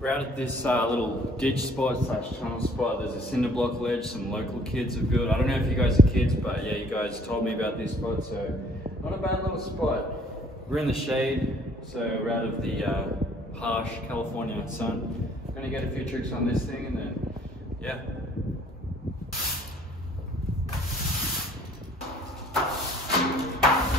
We're out at this uh, little ditch spot slash tunnel spot. There's a cinder block ledge some local kids have built. I don't know if you guys are kids, but yeah, you guys told me about this spot, so not a bad little spot. We're in the shade, so we're out of the uh, harsh California sun. Gonna get a few tricks on this thing and then, yeah,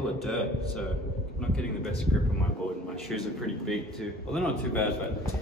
full of dirt, so I'm not getting the best grip on my board. And My shoes are pretty big too. Well, they're not too bad, but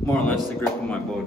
more or less the grip on my board.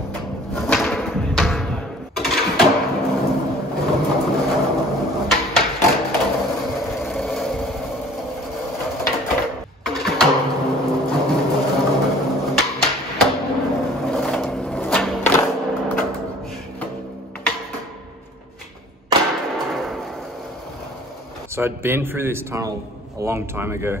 So I'd been through this tunnel a long time ago,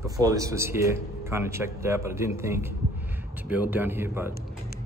before this was here, kind of checked it out, but I didn't think to build down here, but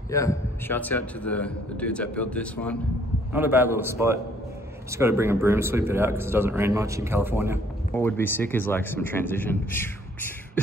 yeah, shouts out to the, the dudes that built this one. Not a bad little spot. Just got to bring a broom, sweep it out, because it doesn't rain much in California. What would be sick is like some transition.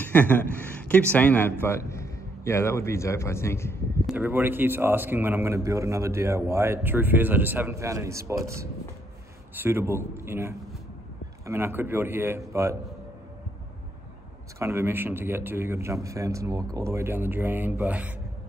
Keep saying that, but yeah, that would be dope, I think. Everybody keeps asking when I'm going to build another DIY. Truth is, I just haven't found any spots suitable, you know. I mean, I could build here, but it's kind of a mission to get to. You've got to jump a fence and walk all the way down the drain, but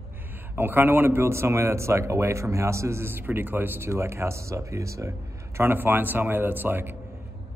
I kind of want to build somewhere that's like away from houses. This is pretty close to like houses up here, so trying to find somewhere that's like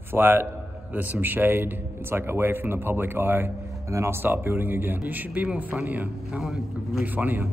flat, there's some shade, it's like away from the public eye, and then I'll start building again. You should be more funnier. How am I be funnier?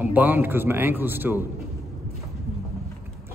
I'm bummed because my ankle's still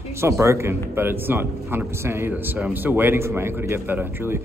it's not broken, but it's not 100% either. So I'm still waiting for my ankle to get better. It's really,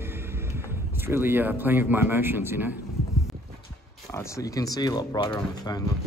it's really uh, playing with my emotions, you know? Uh, so you can see a lot brighter on the phone, look.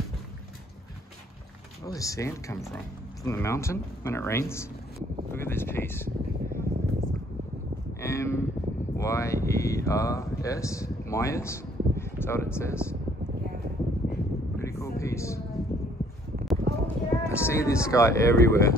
Where does this sand come from? From the mountain when it rains? Look at this piece. M-Y-E-R-S, Myers. Is that what it says? Yeah. Pretty cool piece. I see this guy everywhere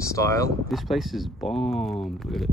style. This place is bombed. Look at it.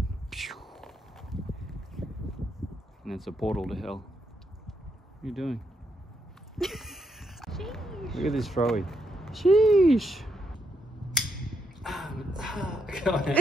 And it's a portal to hell. What are you doing? Look at this throwy. Sheesh. That's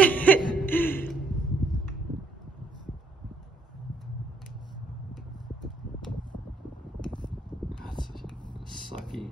sucky.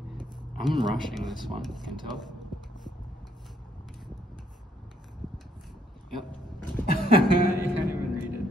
I'm rushing this one, you can tell. Yep. you can't even read it.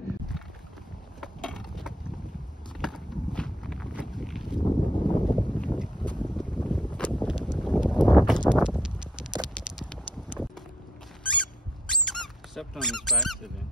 Stepped on this by accident.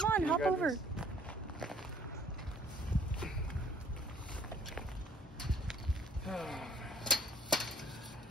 Come on, hop over.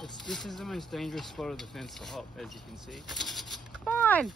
this. This is the most dangerous spot of the fence to hop, as you can see. Come on.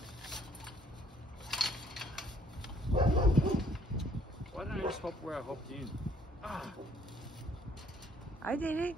Why don't I just hop where I hopped in? Ah, I did it.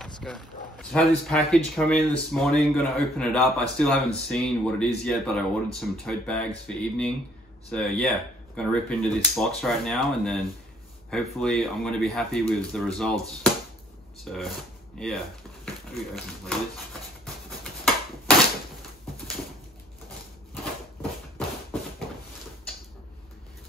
let's go. So had this package come in this morning, gonna open it up. I still haven't seen what it is yet, but I ordered some tote bags for evening. So yeah, I'm gonna rip into this box right now and then hopefully I'm gonna be happy with the results. So yeah, do we open this?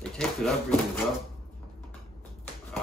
They taped it up really well. Uh,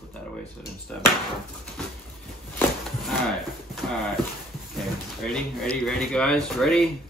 put that away so it doesn't stab me. Alright, alright. Okay, ready, ready, ready, guys? Ready?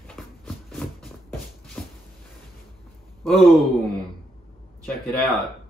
Boom! Check it out.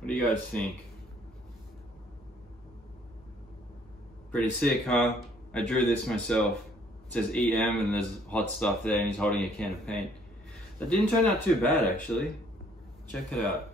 What do you guys think? Pretty sick, huh? I drew this myself. It says EM and there's hot stuff there and he's holding a can of paint. That didn't turn out too bad actually. Check it out.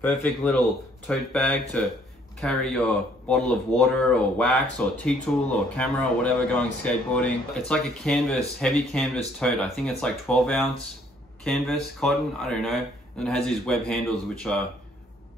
Perfect little tote bag to carry your bottle of water or wax or T-tool or camera or whatever going skateboarding. It's like a canvas, heavy canvas tote. I think it's like 12 ounce canvas, cotton, I don't know. And it has these web handles which are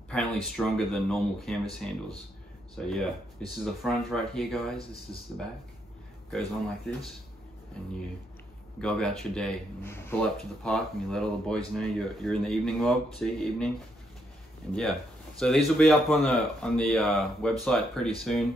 apparently stronger than normal canvas handles. So yeah, this is the front right here guys, this is the back. Goes on like this and you go about your day. You pull up to the park and you let all the boys know you're, you're in the evening mob, see, evening. And yeah, so these will be up on the on the uh, website pretty soon.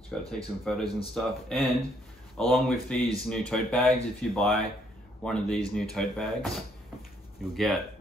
Just got to take some photos and stuff. And along with these new tote bags, if you buy one of these new tote bags, you'll get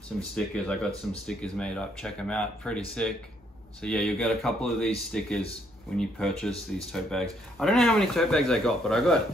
some stickers. I got some stickers made up. Check them out. Pretty sick. So yeah, you'll get a couple of these stickers when you purchase these tote bags. I don't know how many tote bags I got, but I got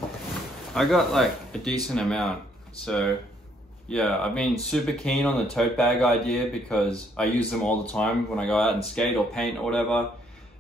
I got like a decent amount. So yeah, I've been super keen on the tote bag idea because I use them all the time when I go out and skate or paint or whatever.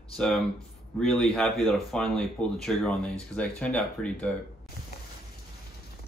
So I'm really happy that I finally pulled the trigger on these because they turned out pretty dope.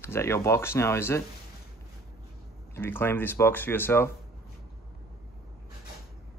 Is that your box now, is it? Have you claimed this box for yourself?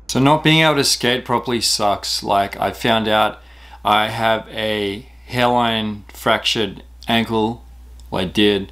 So not being able to skate properly sucks. Like I found out I have a hairline fractured ankle, well I did,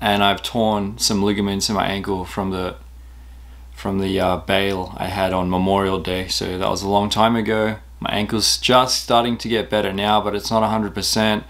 and I've torn some ligaments in my ankle from the from the uh, bail I had on Memorial Day. So that was a long time ago. My ankle's just starting to get better now, but it's not 100%.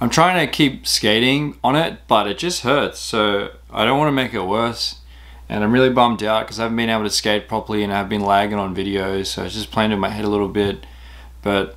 I'm trying to keep skating on it, but it just hurts. So I don't want to make it worse. And I'm really bummed out because I haven't been able to skate properly and I've been lagging on videos. So it's just playing in my head a little bit. But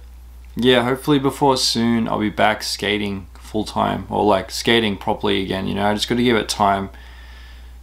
yeah, hopefully before soon I'll be back skating full time or like skating properly again. You know, I just got to give it time.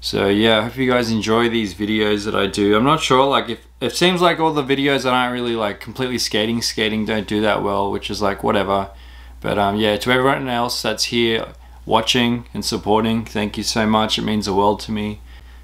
So yeah, I hope you guys enjoy these videos that I do. I'm not sure, like if it seems like all the videos that aren't really like completely skating, skating don't do that well, which is like whatever. But um, yeah, to everyone else that's here watching and supporting, thank you so much. It means the world to me.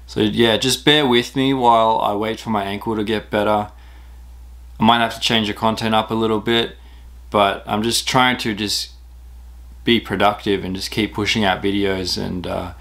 So yeah, just bear with me while I wait for my ankle to get better. I might have to change the content up a little bit, but I'm just trying to just be productive and just keep pushing out videos and uh,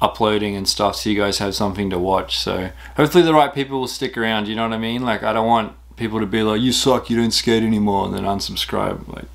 uploading and stuff so you guys have something to watch. So hopefully the right people will stick around, you know what I mean? Like I don't want people to be like, you suck, you don't skate anymore and then unsubscribe. Like,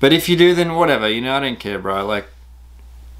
but if you do, then whatever, you know, I don't care, bro. Like,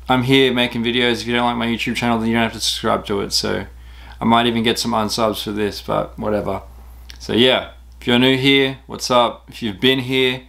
I'm here making videos. If you don't like my YouTube channel, then you don't have to subscribe to it. So I might even get some unsubs for this, but whatever. So yeah, if you're new here, what's up? If you've been here,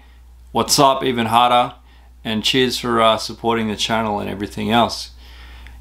what's up? Even harder. And cheers for uh, supporting the channel and everything else.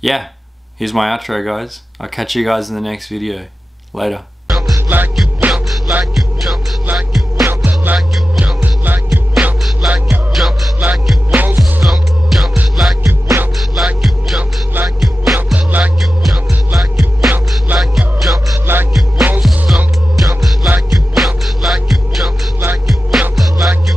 Yeah, here's my outro, guys. I'll catch you guys in the next video. Later. like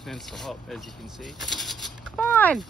fence to hop, as you can see. Come on.